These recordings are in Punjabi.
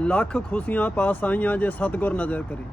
ਲੱਖ ਖੁਸ਼ੀਆਂ ਪਾਸ ਆਈਆਂ ਜੇ ਸਤਿਗੁਰ ਨਜ਼ਰ ਕਰੀ।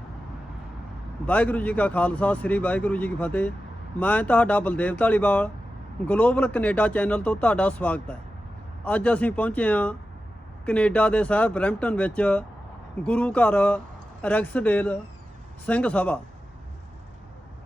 ਵਾਹਿਗੁਰੂ ਜੀ ਕਾ ਖਾਲਸਾ, ਸ੍ਰੀ ਵਾਹਿਗੁਰੂ ਜੀ ਕੀ ਫਤਿਹ। ਮੈਂ ਤੁਹਾਡਾ Baldev Dhaliwal global Canada channel ਤੋਂ ਤੁਹਾਡਾ ਸਵਾਗਤ ਹੈ। ਅੱਜ ਅਸੀਂ ਪਹੁੰਚੇ ਹਾਂ ਕੈਨੇਡਾ ਦੇ ਸ਼ਹਿਰ ਬਰੈਂਪਟਨ ਵਿੱਚ ਗੁਰੂ ਘਰ ਰੈਕਸਡੇਲ ਸਿੰਘ ਸਭਾ।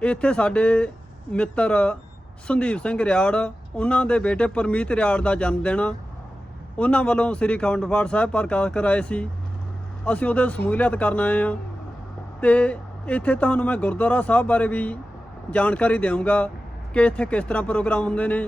ਇੱਥੇ ਸਾਡੇ ਮਿੱਤਰ ਸੰਦੀਪ ਸਿੰਘ ਰਿਆੜ, ਉਹਨਾਂ ਦੇ ਬੇਟੇ ਪਰਮੀਤ ਰਿਆੜ ਦਾ ਜਨਮ ਦਿਨ। ਉਹਨਾਂ ਵੱਲੋਂ ਸ੍ਰੀ ਅਖੰਡ ਪਾਠ ਸਾਹਿਬ ਪ੍ਰਕਾਸ਼ ਕਰਾਏ ਸੀ। ਅਸੀਂ ਉਹਦੇ ਸਮੂਲੀਅਤ ਕਰਨ ਆਏ ਆ ਤੇ ਇੱਥੇ ਤੁਹਾਨੂੰ ਮੈਂ ਗੁਰਦੁਆਰਾ ਸਾਹਿਬ ਬਾਰੇ ਵੀ ਜਾਣਕਾਰੀ ਦੇਵਾਂਗਾ ਕਿ ਇੱਥੇ ਕਿਸ ਤਰ੍ਹਾਂ ਪ੍ਰੋਗਰਾਮ ਹੁੰਦੇ ਨੇ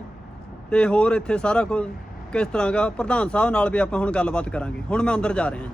ਤੇ ਹੋਰ ਇੱਥੇ ਸਾਰਾ ਕੁਝ ਕਿਸ ਤਰ੍ਹਾਂ ਦਾ ਪ੍ਰਧਾਨ ਸਾਹਿਬ ਨਾਲ ਵੀ ਆਪਾਂ ਹੁਣ ਗੱਲਬਾਤ ਕਰਾਂਗੇ। ਹੁਣ ਮੈਂ ਅੰਦਰ ਜਾ ਰਿਹਾ ਜੀ।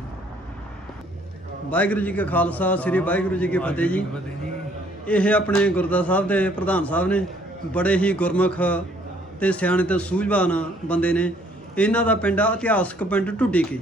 ਵਾਹਿਗੁਰੂ ਜੀ ਕਾ ਖਾਲਸਾ ਸ੍ਰੀ ਵਾਹਿਗੁਰੂ ਜੀ ਕੀ ਫਤਿਹ ਜੀ। ਇਹ ਆਪਣੇ ਗੁਰਦੁਆਰਾ ਸਾਹਿਬ ਦੇ ਪ੍ਰਧਾਨ ਸਾਹਿਬ ਨੇ ਬੜੇ ਹੀ ਗੁਰਮੁਖ ਤੇ ਸਿਆਣੇ ਤੇ ਸੂਝਵਾਨ ਬੰਦੇ ਨੇ। ਇਹਨਾਂ ਦਾ ਪਿੰਡ ਆ ਇਤਿਹਾਸਕ ਪਿੰਡ ਢੁੱਡੀ ਕੀ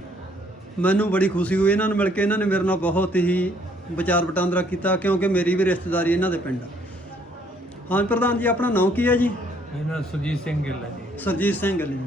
ਮੈਨੂੰ ਬੜੀ ਖੁਸ਼ੀ ਹੋਈ ਇਹਨਾਂ ਨੂੰ ਮਿਲ ਕੇ ਇਹਨਾਂ ਨੇ ਮੇਰੇ ਨਾਲ ਬਹੁਤ ਹੀ ਵਿਚਾਰ ਵਟਾਂਦਰਾ ਕੀਤਾ ਕਿਉਂਕਿ ਮੇਰੀ ਵੀ ਰਿਸ਼ਤੇਦਾਰੀ ਇਹਨਾਂ ਦੇ ਪਿੰਡ ਆ। ਹਾਂ ਪ੍ਰਧਾਨ ਜੀ ਆਪਣਾ ਨਾਮ ਕੀ ਹੈ ਜੀ? ਇਹਨਾਂ ਸੁਜੀਤ ਸਿੰਘ ਗਿੱਲ ਹੈ ਜੀ। ਸਰਜੀਤ ਸਿੰਘ ਗੱਲ ਜੀ।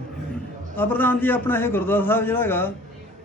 ਆ ਪ੍ਰਧਾਨ ਜੀ ਆਪਣਾ ਇਹ ਗੁਰਦੁਆਰਾ ਸਾਹਿਬ ਜਿਹੜਾ ਹੈਗਾ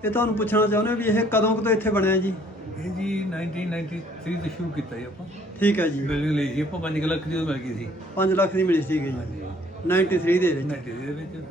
ਇਹ ਤੁਹਾਨੂੰ ਪੁੱਛਣਾ ਚਾਹੁੰਦੇ ਵੀ ਇਹ ਕਦੋਂ ਕੁ ਤੋਂ ਇੱਥੇ ਬਣਿਆ ਜੀ? ਇਹ ਜੀ 1993 ਤੋਂ ਸ਼ੁਰੂ ਕੀਤਾ ਜੀ ਆਪਾਂ। ਠੀਕ ਹੈ ਜੀ। ਬਿਲਡਿੰਗ ਲਈ ਸੀ ਆਪਾਂ 5 ਲੱਖ ਦੀ ਉਹ ਮਿਲ ਗਈ ਸੀ। 5 ਲੱਖ ਦੀ ਮਿਲੀ ਸੀਗੀ ਜੀ। 93 ਦੇ ਵਿੱਚ। 93 ਦੇ ਵਿੱਚ।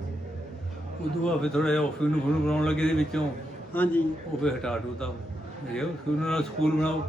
ਉਦੋਂ ਬਾਅਦ ਫਿਰ ਥੋੜਾ ਜਿਹਾ ਆਫਿਸ ਨੂੰ ਫੋਨ ਬਣਾਉਣ ਲੱਗੇ ਦੇ ਵਿੱਚੋਂ। ਹਾਂਜੀ। ਉਹ ਫਿਰ ਹਟਾ ਦੂਤਾ ਇਹ ਫਿਊਨਰਲ ਸਕੂਲ ਬਣਾਓ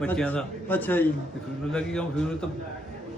ਬੱਚਿਆਂ ਦਾ। ਅੱਛਾ ਜੀ। ਤੇ ਫਿਊਨਰਲ ਦਾ ਕੀ ਕੰਮ? ਫਿਊਨਰਲ ਤਾਂ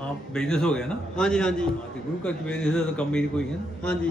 ਆਪ ਬਿਜ਼ਨਸ ਹੋ ਗਿਆ ਨਾ। ਹਾਂਜੀ ਹਾਂਜੀ। ਤੇ ਗੁਰੂ ਘਰ ਚ ਬਿਜ਼ਨਸ ਦਾ ਤਾਂ ਕੰਮ ਹੀ ਨਹੀਂ ਕੋਈ ਹੈ ਨਾ। ਹਾਂਜੀ।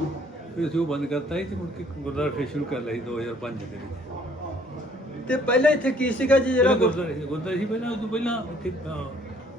ਫਿਰ ਅਸੀਂ ਉਹ ਬੰਦ ਕਰਤਾ ਸੀ ਤੇ ਮੁੜ ਕੇ ਗੁਰਦੁਆਰਾ ਫਿਰ ਸ਼ੁਰੂ ਕਰ ਲਿਆ ਸੀ 2005 ਦੇ ਵਿੱਚ। ਤੇ ਪਹਿਲਾਂ ਇੱਥੇ ਕੀ ਸੀਗਾ ਜੀ ਜਿਹੜਾ ਜਿਹੜਾ ਗੁਰਦੁਆਰਾ ਸੀ ਗੁਰਦੁਆਰਾ ਸੀ ਪਹਿਲਾਂ ਉਦੋਂ ਪਹਿਲਾਂ ਇੱਥੇ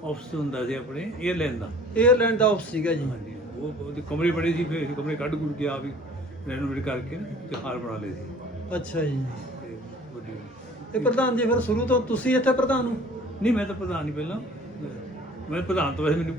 ਆਫਿਸ ਹੁੰਦਾ ਸੀ ਆਪਣੇ 에ਅਰਲਾਈਨ ਦਾ। 에ਅਰਲਾਈਨ ਦਾ ਆਫਿਸ ਸੀਗਾ ਜੀ। ਹਾਂਜੀ ਉਹ ਉਹਦੀ ਕਮਰੇ ਬੜੇ ਸੀ ਫਿਰ ਅਸੀਂ ਕਮਰੇ ਕੱਢ ਗੁੜ ਕੇ ਆਪ ਹੀ ਰੈਨੋਵੇਟ ਕਰਕੇ ਨਾ ਤੇ ਹਾਲ ਬਣਾ ਲਏ ਸੀ। ਅੱਛਾ ਜੀ। ਤੇ ਵੱਡੀ ਤੇ ਪ੍ਰਧਾਨ ਜੀ ਫਿਰ ਸ਼ੁਰੂ ਤੋਂ ਤੁਸੀਂ ਇੱਥੇ ਪ੍ਰਧਾਨ ਹੋ? ਨਹੀਂ ਮੈਂ ਤਾਂ ਪ੍ਰਧਾਨ ਨਹੀਂ ਪਹਿਲਾਂ। ਮੈਂ ਪ੍ਰਧਾਨ ਤੋਂ ਵੈਸੇ ਮੈਨੂੰ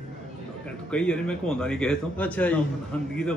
ਤੂੰ ਕਈ ਵਾਰੀ ਮੈਂ ਘੁੰਮਦਾ ਨਹੀਂ ਕਿਸੇ ਤੋਂ। ਅੱਛਾ ਜੀ। ਹੰਦਗੀ ਦਾ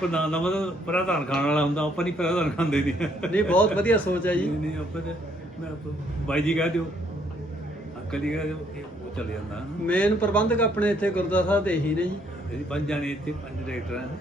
ਪ੍ਰਧਾਨ ਦਾ ਮਤਲਬ ਪ੍ਰਧਾਨ ਖਾਣ ਵਾਲਾ ਹੁੰਦਾ ਆਪਾਂ ਨਹੀਂ ਪ੍ਰਧਾਨ ਖਾਂਦੇ ਨਹੀਂ ਨਹੀਂ ਬਹੁਤ ਵਧੀਆ ਸੋਚ ਹੈ ਜੀ। ਨਹੀਂ ਨਹੀਂ ਆਪਾਂ ਤੇ ਮੈਂ ਆਪਾਂ- ਬਾਈ ਜੀ ਕਹਿ ਦਿਓ ਅੰਕਲ ਜੀ ਕਹਿ ਦਿਓ ਇਹ ਉਹ ਚੱਲ ਜਾਂਦਾ। ਮੇਨ ਪ੍ਰਬੰਧਕ ਆਪਣੇ ਇੱਥੇ ਗੁਰਦੁਆਰਾ ਸਾਹਿਬ ਦੇ ਹੀ ਨੇ ਜੀ। ਅਸੀਂ ਪੰਜ ਜਾਣੇ ਇੱਥੇ ਪੰਜ ਡਾਇਰੈਕਟਰ ਹਨ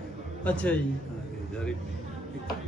ਅੱਛਾ ਜੀ। ਸਾਰੇ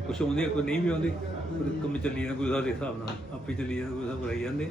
ਕੁਝ ਆਉਂਦੇ ਆ, ਕੋਈ ਨਹੀਂ ਵੀ ਆਉਂਦੇ। ਕੋਈ ਕੰਮ ਚੱਲੀ ਜਾਂਦਾ ਕੋਈ ਸਾਡੇ ਹਿਸਾਬ ਨਾਲ। ਆਪੇ ਚੱਲੀ ਜਾਂਦਾ ਕੋਈ ਸਭ ਕਰਾਈ ਜਾਂਦੇ ਆ।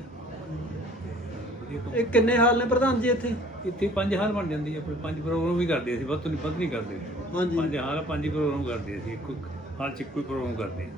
ਇਹ ਕਿੰਨੇ ਹਾਲ ਨੇ ਪ੍ਰਧਾਨ ਜੀ ਇੱਥੇ? ਇੱਥੇ ਪੰਜ ਹਾਲ ਬਣ ਜਾਂਦੀ ਆ, ਆਪਣੇ ਪੰਜ ਪ੍ਰੋਗਰਾਮ ਵੀ ਕਰਦੇ ਅਸੀਂ ਵੱਧ ਤੋਂ ਨਹੀਂ ਵੱਧ ਨਹੀਂ ਕਰਦੇ। ਹਾਂਜੀ। ਪੰਜ ਹਾਲ ਪੰਜ ਪ੍ਰੋਗਰਾਮ ਕਰਦੇ ਅਸੀਂ ਇੱਕੋ ਹਾਲ ਚ ਇੱਕੋ ਹੀ ਪ੍ਰੋਗਰਾਮ ਕਰਦੇ ਆ।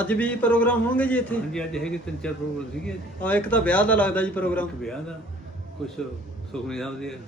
ਅੱਜ ਵੀ ਪ੍ਰੋਗਰਾਮ ਹੋਣਗੇ ਜੀ ਇੱਥੇ? ਹਾਂਜੀ ਅੱਜ ਹੈਗੇ ਤਿੰਨ ਚਾਰ ਪ੍ਰੋਗਰਾਮ ਸੀਗੇ ਆ ਇੱਕ ਤਾਂ ਵਿਆਹ ਦਾ ਲੱਗਦਾ ਜੀ ਪ੍ਰੋਗਰਾਮ। ਵਿਆਹ ਦਾ ਕੁਝ ਸੁਖਮਨੀ ਸਾਹਿਬ ਦੇ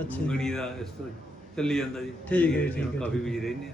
ਅੱਛਾ। ਮੰਗਣੀ ਦਾ ਇਸ ਤੋਂ ਚੱਲੀ ਜਾਂਦਾ ਜੀ। ਠੀਕ ਹੈ, ਹੈ। ਕਾਫੀ ਬਿਜ਼ੀ ਰਹਿੰਦੇ ਆ।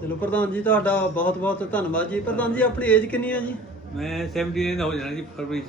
ਚਲੋ ਪ੍ਰਧਾਨ ਜੀ ਤੁਹਾਡਾ ਬਹੁਤ ਬਹੁਤ ਧੰਨਵਾਦ ਜੀ। ਪ੍ਰਧਾਨ ਜੀ ਆਪਣੀ ਏਜ ਕਿੰਨੀ ਹੈ ਜੀ? ਮੈਂ 79 ਦਾ ਹੋ ਜਾਣਾ ਜੀ ਫਰਵਰੀ ਚ।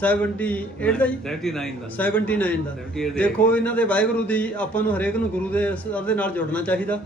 78 ਦਾ ਜੀ? 79 ਦਾ। 79 ਦਾ। 78 ਦੇ। ਦੇਖੋ ਇਹਨਾਂ ਦੇ ਵਾਹਿਗੁਰੂ ਦੀ ਆਪਾਂ ਨੂੰ ਹਰੇਕ ਨੂੰ ਗੁਰੂ ਦੇ ਸਾਹਿਬ ਦੇ ਨਾਲ ਜੁੜਨਾ ਚਾਹੀਦਾ।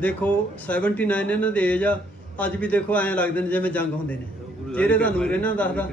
ਦੇਖੋ 79 ਇਹਨਾਂ ਦੀ ਏਜ ਆ। ਅੱਜ ਵੀ ਦੇਖੋ ਐਂ ਲੱਗਦੇ ਨੇ ਜਿਵੇਂ ਜੰਗ ਹੁੰਦੇ ਨੇ। ਗੁਰੂ ਚਿਹਰੇ ਦਾ ਨੂਰ ਇਹਨਾਂ ਦਾ ਦੱਸਦਾ।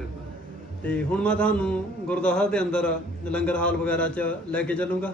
ਤੇ ਹੁਣ ਮੈਂ ਤੁਹਾਨੂੰ ਗੁਰਦੁਆਰਾ ਦੇ ਅੰਦਰ ਲੰਗਰ ਹਾਲ ਵਗੈਰਾ 'ਚ ਲੈ ਕੇ ਚੱਲੂੰਗਾ।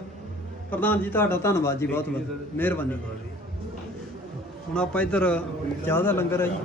ਪ੍ਰਧਾਨ ਜੀ ਤੁਹਾਡਾ ਧੰਨਵਾਦ ਜੀ ਬਹੁਤ ਬਹੁਤ। ਮਿਹਰਬਾਨੀ। ਹੁਣ ਆਪਾਂ ਇੱਧਰ ਚਾਹ ਦਾ ਲੰਗਰ ਹੈ ਜੀ।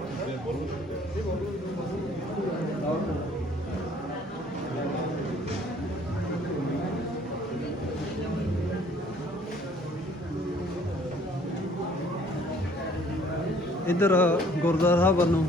ਇੱਧਰ ਗੁਰਦੁਆਰਾ ਸਾਹਿਬ ਵੱਲੋਂ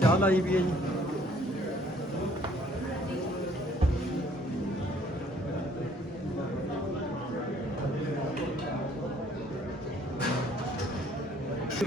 ਚਾਹ ਲਾਈ ਵੀ ਹੈ ਜੀ।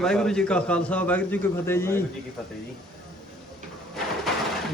ਵਾਹਿਗੁਰੂ ਜੀ ਕਾ ਖਾਲਸਾ ਵਾਹਿਗੁਰੂ ਜੀ ਕੀ ਫਤਿਹ ਜੀ। ਜੀ ਕੀ ਫਤਿਹ ਜੀ।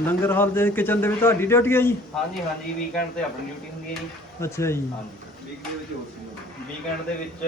ਲੰਗਰ ਹਾਲ ਦੇ ਕਿਚਨ ਦੇ ਵਿੱਚ ਤੁਹਾਡੀ ਡਿਊਟੀ ਹੈ ਜੀ? ਹਾਂਜੀ ਹਾਂਜੀ ਵੀਕਐਂਡ ਤੇ ਆਪਣੀ ਡਿਊਟੀ ਹੁੰਦੀ ਹੈ ਜੀ। ਅੱਛਾ ਜੀ। ਹਾਂਜੀ। ਵੀਕ ਦੇ ਵਿੱਚ ਹੋਰ ਸੀ ਵੀਕਐਂਡ ਦੇ ਵਿੱਚ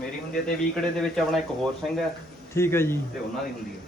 ਮੇਰੀ ਹੁੰਦੀ ਹੈ ਤੇ ਵੀਕਡੇ ਦੇ ਵਿੱਚ ਆਪਣਾ ਇੱਕ ਹੋਰ ਸਿੰਘ ਹੈ ਠੀਕ ਹੈ ਜੀ। ਤੇ ਉਹਨਾਂ ਦੀ ਹੁੰਦੀ ਹੈ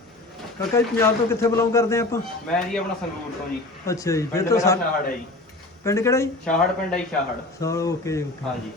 ਕਾਕਾ ਜੀ ਪੰਜਾਬ ਤੋਂ ਕਿੱਥੇ ਬਿਲੋਂਗ ਕਰਦੇ ਆਪਾਂ? ਮੈਂ ਜੀ ਆਪਣਾ ਸੰਗਰੂਰ ਤੋਂ ਜੀ। ਅੱਛਾ ਜੀ ਫਿਰ ਤਾਂ ਮੇਰਾ ਸਾ ਸ਼ਾਹੜ ਹੈ ਜੀ। ਪਿੰਡ ਕਿਹੜਾ ਜੀ? ਸ਼ਾਹੜ ਪਿੰਡ ਹੈ ਜੀ ਸ਼ਾਹੜ। ਸਾ ਓਕੇ ਓਕੇ ਹਾਂਜੀ।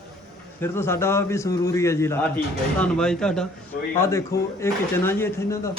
ਫਿਰ ਤਾਂ ਸਾਡਾ ਵੀ ਸੰਗਰੂਰ ਹੀ ਹੈ ਜੀ ਹਾਂ ਠੀਕ ਹੈ ਜੀ। ਧੰਨਵਾਦ ਜੀ ਤੁਹਾਡਾ। ਕੋਈ ਆਹ ਦੇਖੋ ਇਹ ਕਿਚਨ ਆ ਜੀ ਇੱਥੇ ਇਹਨਾਂ ਦਾ।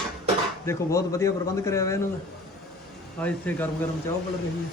ਦੇਖੋ ਬਹੁਤ ਵਧੀਆ ਪ੍ਰਬੰਧ ਕਰਿਆ ਹੋਇਆ ਇਹਨਾਂ ਦਾ। ਆ ਇੱਥੇ ਗਰਮ ਗਰਮ ਚਾਹ ਬਣ ਰਹੀ ਹੈ।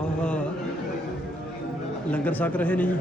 ਆਹ ਲੰਗਰ ਛਕ ਰਹੇ ਨੇ ਜੀ।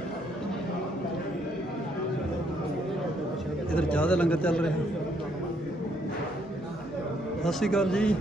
ਇਧਰ ਚਾਹ ਦਾ ਲੰਗਰ ਚੱਲ ਰਿਹਾ। ਸਤਿ ਸ਼੍ਰੀ ਅਕਾਲ ਜੀ।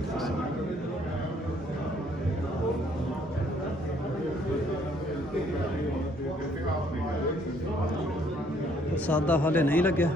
ਪ੍ਰਸਾਦਾ ਹਾਲੇ ਨਹੀਂ ਲੱਗਿਆ।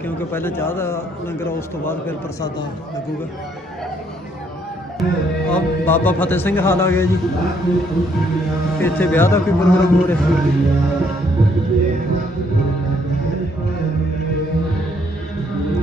ਕਿਉਂਕਿ ਪਹਿਲਾਂ ਚਾਹ ਦਾ ਲੰਗਰ ਉਸ ਤੋਂ ਬਾਅਦ ਫਿਰ ਪ੍ਰਸਾਦਾ ਲੱਗੂਗਾ। ਆ ਬਾਬਾ ਫਤਿਹ ਸਿੰਘ ਹਾਲ ਆ ਗਿਆ ਜੀ। ਇੱਥੇ ਵਿਆਹ ਦਾ ਕੋਈ ਪ੍ਰੋਗਰਾਮ ਹੋ ਰਿਹਾ?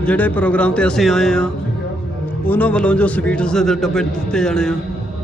ਜਿਹੜੇ ਪ੍ਰੋਗਰਾਮ ਤੇ ਅਸੀਂ ਆਏ ਆ, ਉਹਨਾਂ ਵੱਲੋਂ ਜੋ ਸਵੀਟਸ ਦੇ ਡੱਬੇ ਦਿੱਤੇ ਜਾਣੇ ਆ,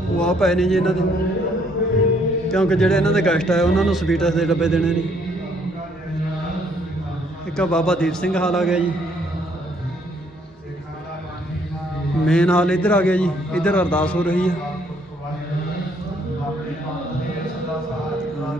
ਉਹ ਆ ਪਏ ਨੇ ਜੀ ਇਹਨਾਂ ਦੇ। ਕਿਉਂਕਿ ਜਿਹੜੇ ਇਹਨਾਂ ਦੇ ਗੈਸਟ ਆਏ, ਉਹਨਾਂ ਨੂੰ ਸਵੀਟਸ ਦੇ ਡੱਬੇ ਦੇਣੇ ਨੇ। ਇੱਕ ਬਾਬਾ ਦੀਪ ਸਿੰਘ ਹਾਲ ਆ ਗਿਆ ਜੀ। ਮੇਨ ਹਾਲ ਇੱਧਰ ਆ ਗਿਆ ਜੀ। ਇੱਧਰ ਅਰਦਾਸ ਹੋ ਰਹੀ ਹੈ,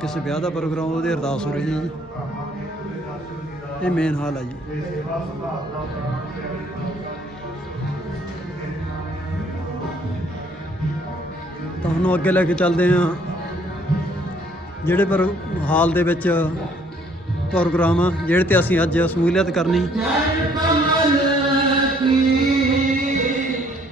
ਕਿਸੇ ਵਿਆਹ ਦਾ ਪ੍ਰੋਗਰਾਮ ਉਹਦੇ ਅਰਦਾਸ ਹੋ ਰਹੀ ਹੈ ਜੀ। ਇਹ ਮੇਨ ਹਾਲ ਆ ਜੀ। ਤੁਹਾਨੂੰ ਅੱਗੇ ਲੈ ਕੇ ਚੱਲਦੇ ਆ ਜਿਹੜੇ ਪਰ ਹਾਲ ਦੇ ਵਿੱਚ ਪ੍ਰੋਗਰਾਮ ਆ ਜਿਹੜੇ ਤੇ ਅਸੀਂ ਅੱਜ ਸਮੂਲੀਅਤ ਕਰਨੀ।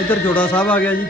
ਇੱਧਰ ਜੋੜਾ ਸਾਹਿਬ ਆ ਗਿਆ ਜੀ।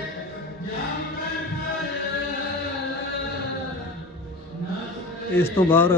ਇਸ ਤੋਂ ਬਾਅਦ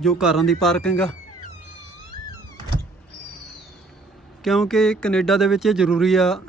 ਜੋ ਕਾਰਾਂ ਦੀ ਪਾਰਕਿੰਗ ਆ। ਕਿਉਂਕਿ ਕੈਨੇਡਾ ਦੇ ਵਿੱਚ ਇਹ ਜ਼ਰੂਰੀ ਆ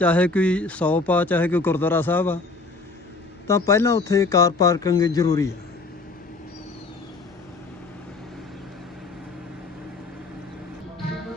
ਚਾਹੇ ਕੋਈ ਸੌਪ ਆ, ਚਾਹੇ ਕੋਈ ਗੁਰਦੁਆਰਾ ਸਾਹਿਬ ਆ, ਤਾਂ ਪਹਿਲਾਂ ਉੱਥੇ ਕਾਰ ਪਾਰਕਿੰਗ ਜ਼ਰੂਰੀ ਆ।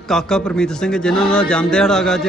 ਕਾਕਾ ਪਰਮੀਤ ਸਿੰਘ, ਜਿਨ੍ਹਾਂ ਦਾ ਜਨਮ ਦਿਹਾੜਾ ਹੈਗਾ ਅੱਜ,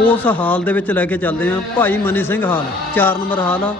ਉਸ ਹਾਲ ਦੇ ਵਿੱਚ ਲੈ ਕੇ ਚੱਲਦੇ ਆ। Bhai Mani Singh hall 4 number hall ਆ,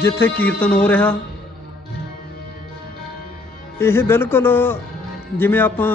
ਜਿੱਥੇ ਕੀਰਤਨ ਹੋ ਰਿਹਾ। ਇਹ ਬਿਲਕੁਲ ਜਿਵੇਂ ਆਪਾਂ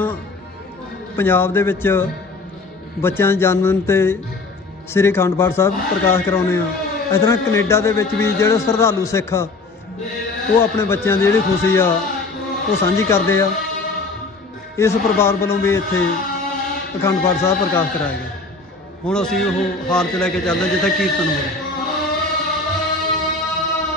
ਪੰਜਾਬ ਦੇ ਵਿੱਚ ਬੱਚਿਆਂ ਦੇ ਜਨਮ ਤੇ ਸ੍ਰੀ ਅਖੰਡ ਪਾਠ ਸਾਹਿਬ ਪ੍ਰਕਾਸ਼ ਕਰਾਉਂਦੇ ਆ ਇਸ ਤਰ੍ਹਾਂ ਕੈਨੇਡਾ ਦੇ ਵਿੱਚ ਵੀ ਜਿਹੜੇ ਸ਼ਰਧਾਲੂ ਸਿੱਖ ਆ, ਉਹ ਆਪਣੇ ਬੱਚਿਆਂ ਦੀ ਜਿਹੜੀ ਖੁਸ਼ੀ ਆ, ਉਹ ਸਾਂਝੀ ਕਰਦੇ ਆ। ਇਸ ਪਰਿਵਾਰ ਵੱਲੋਂ ਵੀ ਇੱਥੇ ਅਖੰਡ ਪਾਠ ਸਾਹਿਬ ਪ੍ਰਕਾਸ਼ ਕਰਾਇਆ ਗਿਆ ਹੁਣ ਅਸੀਂ ਉਹ ਹਾਲ 'ਚ ਲੈ ਕੇ ਚੱਲਦੇ ਜਿੱਥੇ ਕੀਰਤਨ ਹੋ ਰਿਹਾ।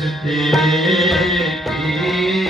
ਤੇਰੇ ਕੀ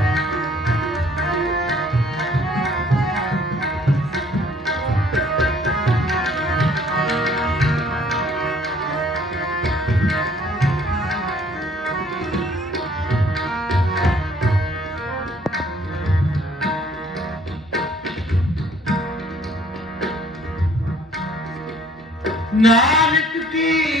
ਨਾਨਕ ਕੀ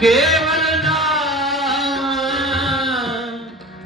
ਕੇਵਲ ਨਾਮ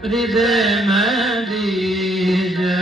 ਹਿਰਦੇ ਮੈਂ ਦੀਜੈ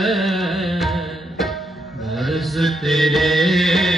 ਦਰਸ ਤੇਰੇ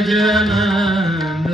ਸਜਨੰਦ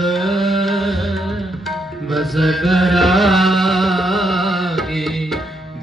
ਬਸ ਕਰਾਗੀ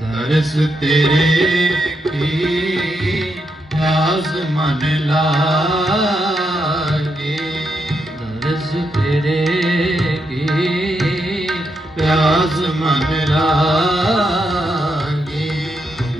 ਦਰਸ ਤੇਰੇ ਕੀ ਆਸ ਮਨ ਲਾਗੀ। ਦਰਸ ਤੇਰੇ ਕੀ ਪਿਆਸ ਮਨ ਲਾਗੀ।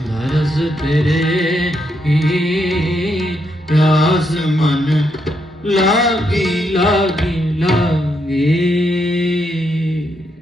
ਦਰਸ ਤੇਰੇ ਕੀ ਪਿਆਸ ਮਨ ਲਾਗੀ ਲਾਗੀ ਲਾਗੀ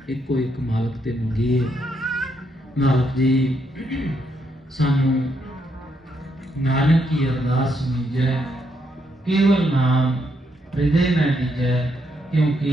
ਇੱਕੋ ਇੱਕ ਮਾਲਕ ਤੇ ਮੰਗੀਏ ਮਾਲਕ ਜੀ ਸਾਨੂੰ ਨਾਨਕ ਕੀ ਅਰਦਾਸ ਸੁਣੀਜੈ ਕੇਵਲ ਨਾਮ ਹਿਰਦੇ में लीजै क्योंकि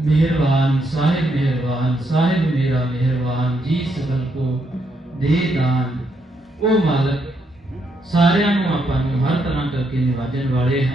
मेहरबान साहिब मेहरबान साहिब मेरा मेहरबान जी ਸਗਲ ਕੋ ਦੇ ਦਾਨ ਉਹ ਮਾਲਕ ਸਾਰਿਆਂ ਨੂੰ ਆਪਾਂ ਨੂੰ ਹਰ ਤਰ੍ਹਾਂ ਕਰਕੇ ਨਿਵਾਜਣ ਵਾਲੇ ਹਨ।